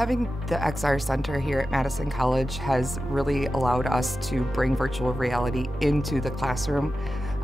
Having the XR Center here at Madison College has really allowed us to bring virtual reality into the classroom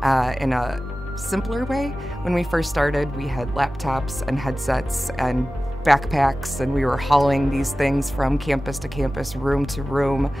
uh, in a simpler way. When we first started, we had laptops and headsets and backpacks, and we were hauling these things from campus to campus, room to room.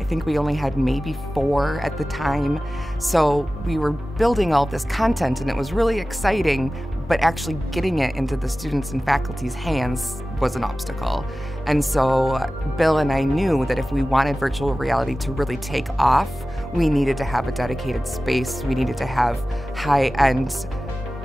I think we only had maybe four at the time. So we were building all this content, and it was really exciting, but actually getting it into the students and faculty's hands was an obstacle. And so Bill and I knew that if we wanted virtual reality to really take off, we needed to have a dedicated space. We needed to have high end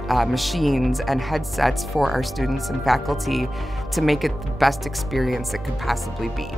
uh, machines and headsets for our students and faculty to make it the best experience it could possibly be.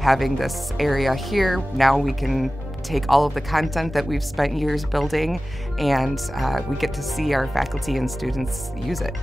Having this area here, now we can take all of the content that we've spent years building and uh, we get to see our faculty and students use it.